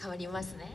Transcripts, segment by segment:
変わりますね。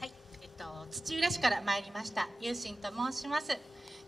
はい、えっと土浦市から参りましたゆうしんと申します。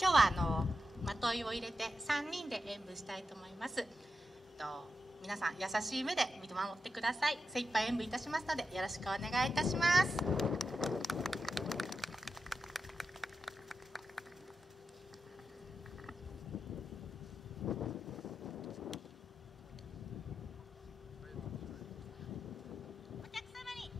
今日はあのまといを入れて3人で演舞したいと思います。えっと皆さん優しい目で見守ってください。精一杯演舞いたしますのでよろしくお願いいたします。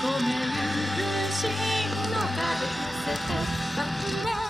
めるし信の風さと忘れ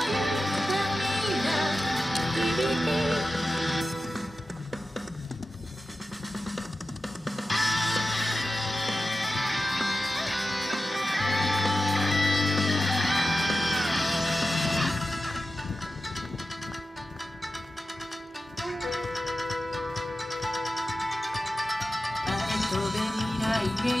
海面真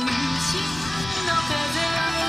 の風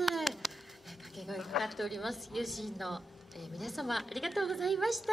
掛け声かかっております。友人の、えー皆様ありがとうございました。